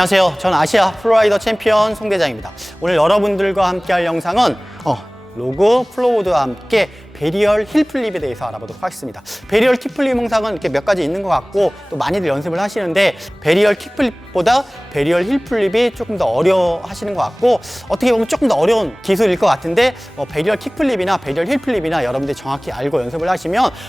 안녕하세요. 저는 아시아 플로라이더 챔피언 송 대장입니다. 오늘 여러분들과 함께 할 영상은 어, 로그 플로우드와 함께 베리얼 힐 플립에 대해서 알아보도록 하겠습니다. 베리얼 킥플립 영상은 이렇게 몇 가지 있는 것 같고 또 많이들 연습을 하시는데 베리얼 킥플립보다 베리얼 힐 플립이 조금 더 어려워 하시는 것 같고 어떻게 보면 조금 더 어려운 기술일 것 같은데 어, 베리얼 킥플립이나 베리얼 힐 플립이나 여러분들이 정확히 알고 연습을 하시면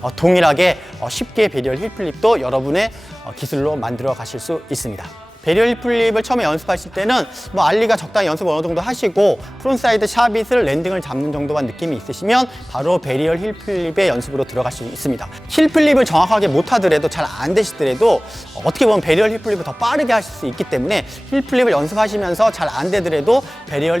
어, 동일하게 어, 쉽게 베리얼 힐 플립도 여러분의 어, 기술로 만들어 가실 수 있습니다. 베리얼 플립을 처음에 연습하실 때는 뭐 알리가 적당히 연습 어느 정도 하시고 프론사이드 샤빗을 랜딩을 잡는 정도만 느낌이 있으시면 바로 베리얼 힐 플립의 연습으로 들어갈 수 있습니다. 힐 플립을 정확하게 못 하더라도 잘 안 되시더라도 어떻게 보면 베리얼 힐 플립을 더 빠르게 하실 수 있기 때문에 힐 플립을 연습하시면서 잘 안 되더라도 베리얼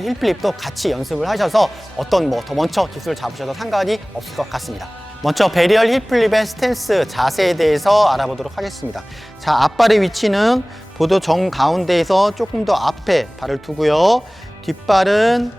힐 플립도 같이 연습을 하셔서 어떤 뭐 더 먼저 기술을 잡으셔도 상관이 없을 것 같습니다. 먼저 베리얼 힐 플립의 스탠스 자세에 대해서 알아보도록 하겠습니다. 자, 앞발의 위치는 보도 정 가운데에서 조금 더 앞에 발을 두고요. 뒷발은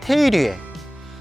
테일 위에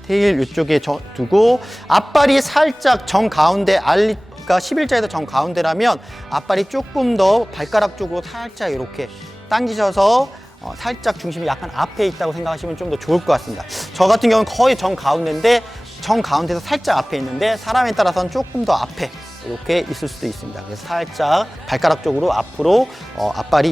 테일 이쪽에 저- 두고 앞발이 살짝 정 가운데 알리가 11자에서 정 가운데라면 앞발이 조금 더 발가락 쪽으로 살짝 이렇게 당기셔서 어, 살짝 중심이 약간 앞에 있다고 생각하시면 좀 더 좋을 것 같습니다. 저 같은 경우는 거의 정 가운데인데 정 가운데서 살짝 앞에 있는데 사람에 따라서는 조금 더 앞에 이렇게 있을 수도 있습니다. 그래서 살짝 발가락 쪽으로 앞으로 어, 앞발이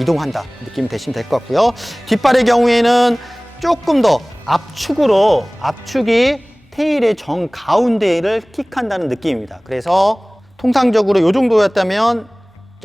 이동한다 느낌 되시면 될 것 같고요. 뒷발의 경우에는 조금 더 압축으로 압축이 테일의 정 가운데를 킥한다는 느낌입니다. 그래서 통상적으로 이 정도였다면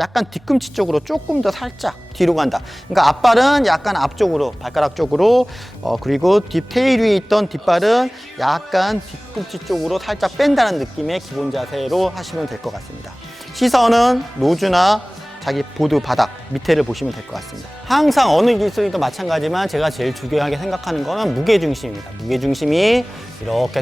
약간 뒤꿈치 쪽으로 조금 더 살짝 뒤로 간다. 그러니까 앞발은 약간 앞쪽으로 발가락 쪽으로 어, 그리고 뒷 테일 위에 있던 뒷발은 약간 뒤꿈치 쪽으로 살짝 뺀다는 느낌의 기본 자세로 하시면 될 것 같습니다. 시선은 노즈나 자기 보드 바닥 밑에를 보시면 될 것 같습니다. 항상 어느 기술이도 마찬가지지만 제가 제일 중요하게 생각하는 거는 무게 중심입니다. 무게 중심이 이렇게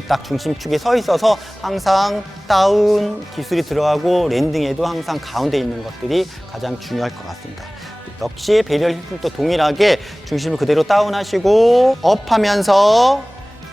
딱 중심축에 서 있어서 항상 다운 기술이 들어가고 랜딩에도 항상 가운데 있는 것들이 가장 중요할 것 같습니다. 역시 베리얼 힙도 동일하게 중심을 그대로 다운하시고 업하면서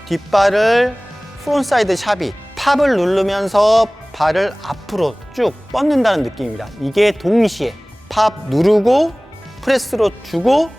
뒷발을 프론사이드 샵이 탑을 누르면서 발을 앞으로 쭉 뻗는다는 느낌입니다. 이게 동시에 팝 누르고 프레스로 주고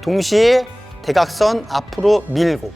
동시에 대각선 앞으로 밀고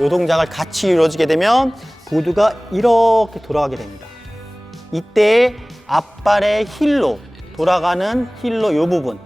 이 동작을 같이 이루어지게 되면 보드가 이렇게 돌아가게 됩니다. 이때 앞발의 힐로 돌아가는 힐로 이 부분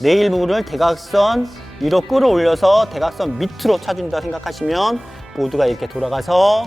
네일 부분을 대각선 위로 끌어올려서 대각선 밑으로 차준다 생각하시면 보드가 이렇게 돌아가서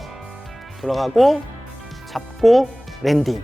돌아가고 잡고 랜딩.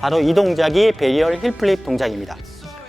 바로 이 동작이 베리얼 힐 플립 동작입니다.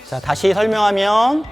자 다시 설명하면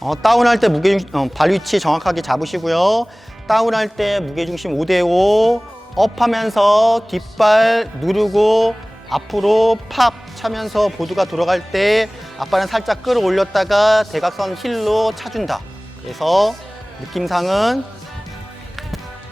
어, 다운할 때 무게 어, 발 위치 정확하게 잡으시고요. 다운할 때 무게 중심 5대5 업하면서 뒷발 누르고 앞으로 팝 차면서 보드가 돌아갈 때 앞발은 살짝 끌어올렸다가 대각선 힐로 차준다. 그래서 느낌상은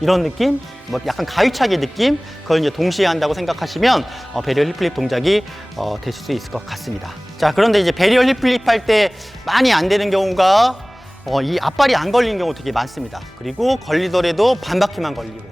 이런 느낌, 뭐 약간 가위차기 느낌, 그걸 이제 동시에 한다고 생각하시면 어, 베리얼 힙플립 동작이 어, 되실 수 있을 것 같습니다. 자, 그런데 이제 베리얼 힙플립 할 때 많이 안 되는 경우가 어, 이 앞발이 안 걸리는 경우 되게 많습니다. 그리고 걸리더라도 반 바퀴만 걸리고.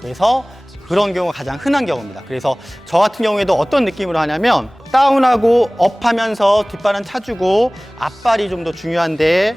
그래서 그런 경우가 가장 흔한 경우입니다. 그래서 저 같은 경우에도 어떤 느낌으로 하냐면 다운하고 업하면서 뒷발은 차주고 앞발이 좀 더 중요한데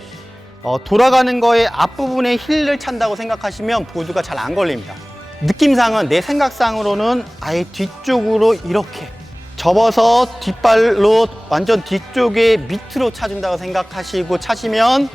어, 돌아가는 거에 앞부분에 힐을 찬다고 생각하시면 보드가 잘 안 걸립니다. 느낌상은 내 생각상으로는 아예 뒤쪽으로 이렇게 접어서 뒷발로 완전 뒤쪽에 밑으로 차준다고 생각하시고 차시면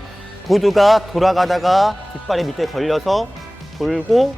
보드가 돌아가다가 뒷발의 밑에 걸려서 돌고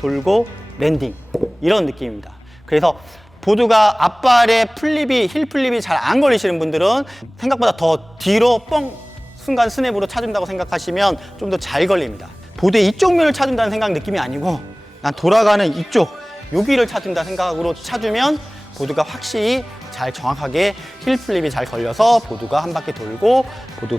돌고 랜딩 이런 느낌입니다. 그래서 보드가 앞발에 플립이 힐 플립이 잘 안 걸리시는 분들은 생각보다 더 뒤로 뻥 순간 스냅으로 차준다고 생각하시면 좀 더 잘 걸립니다. 보드의 이쪽 면을 차준다는 생각 느낌이 아니고 난 돌아가는 이쪽 여기를 차준다 생각으로 차주면 보드가 확실히 잘 정확하게 힐 플립이 잘 걸려서 보드가 한 바퀴 돌고 보드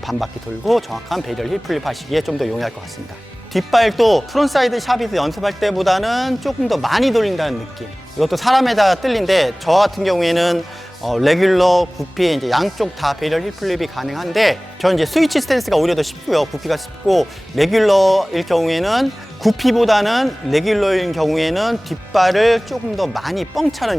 반 바퀴 돌고 정확한 베리얼 힐 플립 하시기에 좀 더 용이할 것 같습니다. 뒷발도 프론사이드 샵에서 연습할 때보다는 조금 더 많이 돌린다는 느낌. 이것도 사람에 따라 틀린데 저 같은 경우에는 어, 레귤러, 구피 이제 양쪽 다 베리얼 힐 플립이 가능한데 저는 이제 스위치 스탠스가 오히려 더 쉽고요. 구피가 쉽고 레귤러일 경우에는 구피보다는 레귤러인 경우에는 뒷발을 조금 더 많이 뻥 차는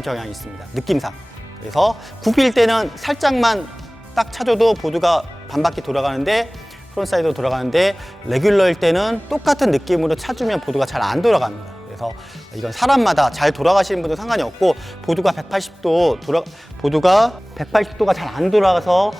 경향이 있습니다. 느낌상. 그래서 구피일 때는 살짝만 딱 차줘도 보드가 반 바퀴 돌아가는데 프론사이드로 돌아가는데 레귤러일 때는 똑같은 느낌으로 차주면 보드가 잘 안 돌아갑니다. 그래서 이건 사람마다 잘 돌아가시는 분도 상관이 없고 보드가 180도 돌아 보드가 180도가 잘 안 돌아가서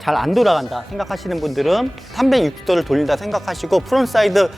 잘 안 돌아간다 생각하시는 분들은 360도를 돌린다 생각하시고 프론사이드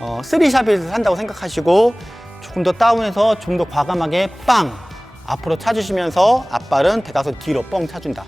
어, 3샵에서 산다고 생각하시고 조금 더 다운해서 좀 더 과감하게 빵 앞으로 차주시면서 앞발은 대가서 뒤로 뻥 차준다.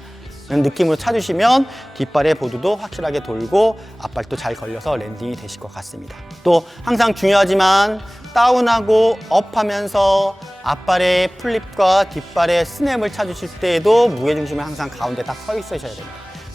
느낌으로 차주시면 뒷발의 보드도 확실하게 돌고 앞발도 잘 걸려서 랜딩이 되실 것 같습니다. 또 항상 중요하지만 다운하고 업하면서 앞발의 플립과 뒷발의 스냅을 차주실 때에도 무게중심을 항상 가운데 딱 서 있으셔야 됩니다.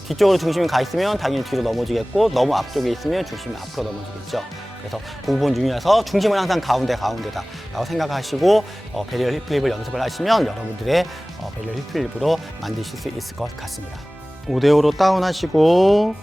뒤쪽으로 중심이 가 있으면 당연히 뒤로 넘어지겠고 너무 앞쪽에 있으면 중심이 앞으로 넘어지겠죠. 그래서 그 부분 중요해서 중심은 항상 가운데 가운데다 라고 생각하시고 어, 베리얼 힙플립을 연습을 하시면 여러분들의 어, 베리얼 힙플립으로 만드실 수 있을 것 같습니다. 5대5로 다운하시고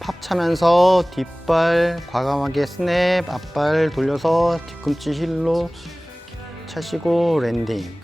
팝 차면서 뒷발 과감하게 스냅 앞발 돌려서 뒤꿈치 힐로 차시고 랜딩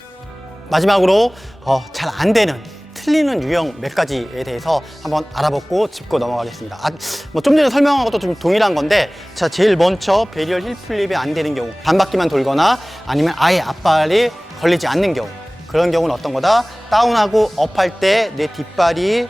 마지막으로 어, 잘 안 되는 틀리는 유형 몇 가지에 대해서 한번 알아보고 짚고 넘어가겠습니다. 아, 뭐좀 전에 설명한 것도 좀 동일한 건데, 자 제일 먼저 베리얼 힐 플립이 안 되는 경우, 반 바퀴만 돌거나 아니면 아예 앞발이 걸리지 않는 경우, 그런 경우는 어떤 거다? 다운하고 업할 때 내 뒷발이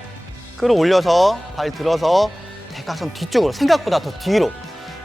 끌어올려서 발 들어서 대각선 뒤쪽으로 생각보다 더 뒤로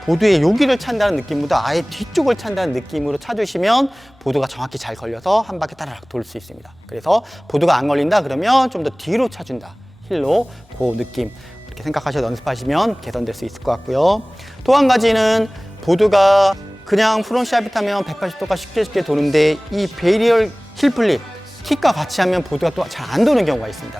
보드에 여기를 찬다는 느낌보다 아예 뒤쪽을 찬다는 느낌으로 차주시면 보드가 정확히 잘 걸려서 한 바퀴 따라락 돌 수 있습니다. 그래서 보드가 안 걸린다 그러면 좀 더 뒤로 차준다. 힐로 그 느낌 이렇게 생각하셔서 연습하시면 개선될 수 있을 것 같고요. 또 한 가지는 보드가 그냥 샵이 타면 180도가 쉽게 쉽게 도는데 이 베리얼 힐 플립 킥과 같이 하면 보드가 또 잘 안 도는 경우가 있습니다.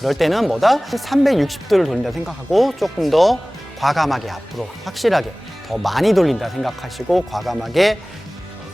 그럴 때는 뭐다? 360도를 돌린다 생각하고 조금 더 과감하게 앞으로 확실하게 더 많이 돌린다 생각하시고 과감하게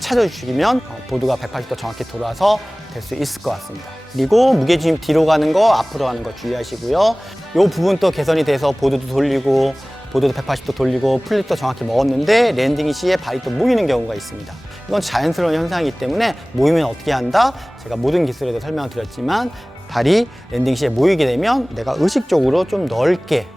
찾아주시면 어, 보드가 180도 정확히 돌아서 될 수 있을 것 같습니다. 그리고 무게중심 뒤로 가는 거 앞으로 가는 거 주의하시고요. 이 부분 또 개선이 돼서 보드도 돌리고 보드도 180도 돌리고 플립도 정확히 먹었는데 랜딩 시에 발이 또 모이는 경우가 있습니다. 이건 자연스러운 현상이기 때문에 모이면 어떻게 한다? 제가 모든 기술에도 설명을 드렸지만 발이 랜딩 시에 모이게 되면 내가 의식적으로 좀 넓게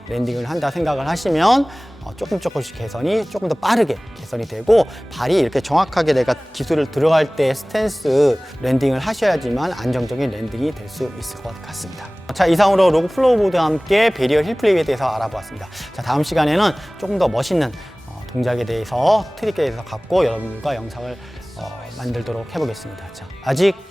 랜딩을 한다 생각을 하시면 어, 조금 조금씩 개선이 조금 더 빠르게 개선이 되고 발이 이렇게 정확하게 내가 기술을 들어갈 때 스탠스 랜딩을 하셔야지만 안정적인 랜딩이 될 수 있을 것 같습니다. 자 이상으로 로그 플로우보드와 함께 베리얼 힐플립에 대해서 알아보았습니다. 자 다음 시간에는 조금 더 멋있는 어, 동작에 대해서 트릭에 대해서 갖고 여러분들과 영상을 어, 만들도록 해보겠습니다. 자, 아직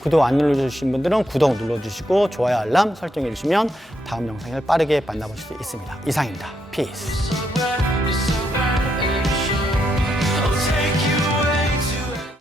구독 안 눌러주신 분들은 구독 눌러주시고 좋아요 알람 설정해 주시면 다음 영상을 빠르게 만나보실 수 있습니다. 이상입니다. 피스.